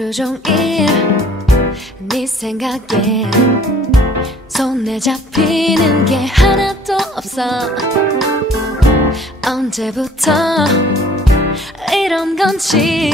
하루 종일 네 생각에 손에 잡히는 게 하나도 없어 언제부터 이런 건지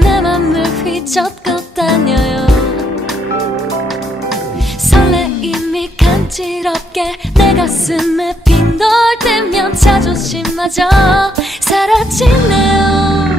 내 맘을 휘젓고 다녀요 간지럽게 내 가슴에 빈돌 때면 자존심마저 사라지네요.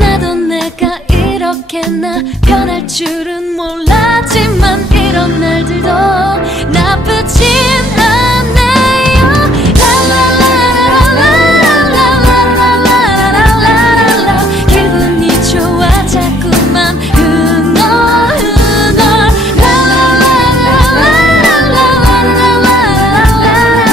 나도 내가 이렇게 나 변할 줄은 몰랐지만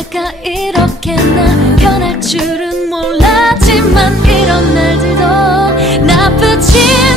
아까 이렇게 나 변할 줄은 몰랐지만 이런 날들도 나쁘지